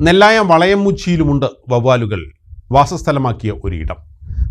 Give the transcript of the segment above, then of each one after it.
നെല്ലായം വളയമുച്ചിയിലുമുണ്ട് വവ്വാലുകൾ. വാസസ്ഥലമാക്കിയ ഒരിടം.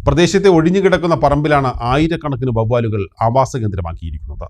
പ്രദേശത്തെ ഒഴിഞ്ഞുകിടക്കുന്ന പറമ്പിലാണ് ആയിരക്കണക്കിന് വവ്വാലുകൾ ആവാസ കേന്ദ്രമാക്കിയിരിക്കുന്നത്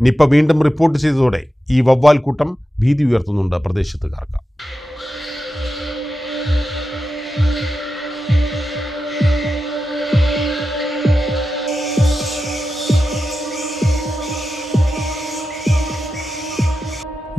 നിപ്പ വീണ്ടും റിപ്പോർട്ട് ചെയ്തതോടെ ഈ വവ്വാൽ കൂട്ടം ഭീതി ഉയർത്തുന്നുണ്ട് പ്രദേശത്തുകാർക്ക്.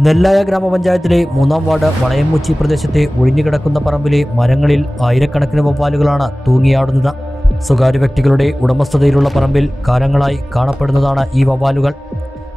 നെല്ലായ ഗ്രാമപഞ്ചായത്തിലെ മൂന്നാം വാർഡ് വളയംമുച്ചി പ്രദേശത്തെ ഒഴിഞ്ഞുകിടക്കുന്ന പറമ്പിലെ മരങ്ങളിൽ ആയിരക്കണക്കിന് വവ്വാലുകളാണ് തൂങ്ങിയാടുന്നത്. സ്വകാര്യ വ്യക്തികളുടെ ഉടമസ്ഥതയിലുള്ള പറമ്പിൽ കാലങ്ങളായി കാണപ്പെടുന്നതാണ് ഈ വവ്വാലുകൾ.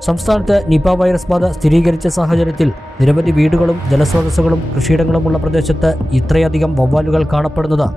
സംസ്ഥാനത്ത് നിപ വൈറസ് ബാധ സ്ഥിരീകരിച്ച സാഹചര്യത്തിൽ നിരവധി വീടുകളും ജലസ്രോതസ്സുകളും കൃഷിയിടങ്ങളുമുള്ള പ്രദേശത്ത് ഇത്രയധികം വവ്വാലുകൾ കാണപ്പെടുന്നത്.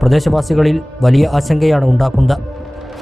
പ്രദേശവാസികളിൽ വലിയ ആശങ്കയാണ് ഉണ്ടാക്കുന്നത്.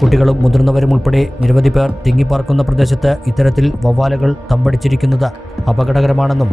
കുട്ടികളും മുതിർന്നവരും ഉൾപ്പെടെ നിരവധി പേർ തിങ്ങിപ്പാർക്കുന്ന പ്രദേശത്ത് ഇത്തരത്തിൽ വവ്വാലുകൾ തമ്പടിച്ചിരിക്കുന്നത് അപകടകരമാണെന്നും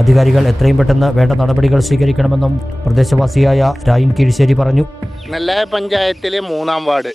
അധികാരികൾ എത്രയും പെട്ടെന്ന് വേണ്ട നടപടികൾ സ്വീകരിക്കണമെന്നും പ്രദേശവാസിയായ രായിൻ കീഴ്ശ്ശേരി പറഞ്ഞു. നെല്ലായ പഞ്ചായത്തിലെ മൂന്നാം വാർഡ്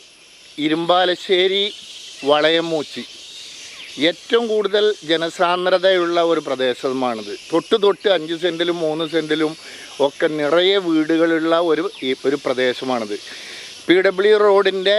ഇരുമ്പാലശ്ശേരി വളയമൂച്ചി. ഏറ്റവും കൂടുതൽ ജനസാന്ദ്രതയുള്ള ഒരു പ്രദേശമാണിത്. തൊട്ട് തൊട്ട് അഞ്ച് സെന്റിലും മൂന്ന് സെന്റിലും ഒക്കെ നിറയെ വീടുകളുള്ള ഒരു ഒരു പ്രദേശമാണിത്. പി ഡബ്ല്യു റോഡിന്റെ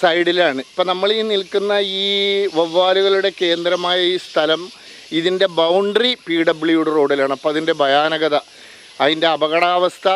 സൈഡിലാണ്. ഇപ്പം നമ്മൾ ഈ നിൽക്കുന്ന ഈ വവ്വാലുകളുടെ കേന്ദ്രമായ ഈ സ്ഥലം ഇതിന്റെ ബൗണ്ടറി പി ഡബ്ല്യുയുടെ റോഡിലാണ്. അപ്പോൾ അതിന്റെ ഭയാനകത അതിന്റെ അപകടാവസ്ഥ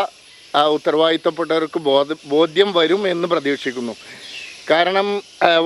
ഉത്തരവാദിത്തപ്പെട്ടവർക്ക് ബോധ ബോധ്യം വരും എന്ന് പ്രതീക്ഷിക്കുന്നു. കാരണം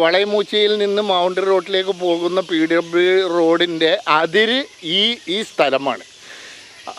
വളയമൂച്ചയിൽ നിന്ന് മൗണ്ടറി റോഡിലേക്ക് പോകുന്ന പി ഡബ്ല്യു റോഡിന്റെ അതിര് ഈ ഈ സ്ഥലമാണ്.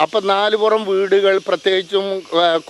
അപ്പം നാലുപുറം വീടുകൾ പ്രത്യേകിച്ചും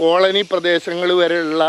കോളനി പ്രദേശങ്ങൾ വരെയുള്ള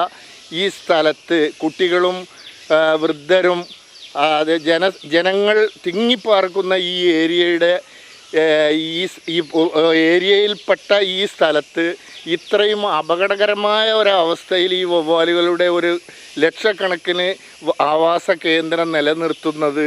ഈ സ്ഥലത്ത് കുട്ടികളും വൃദ്ധരും അത് ജന ജനങ്ങൾ തിങ്ങിപ്പാർക്കുന്ന ഈ ഏരിയയുടെ ഈ ഈ ഏരിയയിൽപ്പെട്ട ഈ സ്ഥലത്ത് ഇത്രയും അപകടകരമായ ഒരവസ്ഥയിൽ ഈ വവ്വാലുകളുടെ ഒരു ലക്ഷക്കണക്കിന് ആവാസ കേന്ദ്രം നിലനിർത്തുന്നത്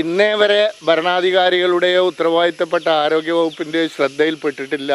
ഇന്നേ വരെ ഭരണാധികാരികളുടെയോ ഉത്തരവാദിത്തപ്പെട്ട ആരോഗ്യവകുപ്പിന്റെയോ ശ്രദ്ധയിൽപ്പെട്ടിട്ടില്ല.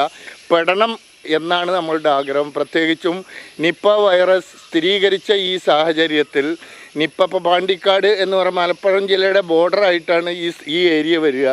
പെടണം എന്നാണ് നമ്മളുടെ ആഗ്രഹം. പ്രത്യേകിച്ചും നിപ്പ വൈറസ് സ്ഥിരീകരിച്ച ഈ സാഹചര്യത്തിൽ നിപ്പ ഇപ്പോൾ പാണ്ടിക്കാട് എന്ന് പറയുന്ന മലപ്പുറം ജില്ലയുടെ ബോർഡറായിട്ടാണ് ഈ ഈ ഏരിയ വരിക.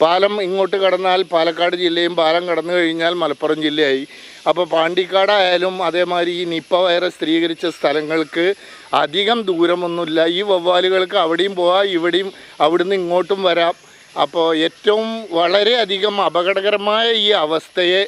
പാലം ഇങ്ങോട്ട് കടന്നാൽ പാലക്കാട് ജില്ലയും പാലം കടന്നു കഴിഞ്ഞാൽ മലപ്പുറം ജില്ലയായി. അപ്പോൾ പാണ്ടിക്കാടായാലും അതേമാതിരി ഈ നിപ്പ വൈറസ് സ്ഥിരീകരിച്ച സ്ഥലങ്ങൾക്ക് അധികം ദൂരമൊന്നുമില്ല. ഈ വവ്വാലുകൾക്ക് അവിടെയും പോവാം ഇവിടെയും അവിടുന്ന് ഇങ്ങോട്ടും വരാം. അപ്പോൾ ഏറ്റവും വളരെയധികം അപകടകരമായ ഈ അവസ്ഥയെ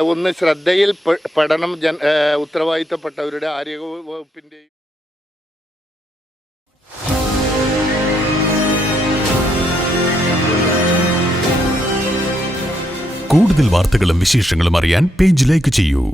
ഒന്ന് ശ്രദ്ധയിൽ പഠനം ജൻ ഉത്തരവാദിത്തപ്പെട്ടവരുടെ ആരോഗ്യ വകുപ്പിന്റെയും കൂടുതൽ വാർത്തകളും വിശേഷങ്ങളും അറിയാൻ പേജ് ലൈക്ക് ചെയ്യൂ.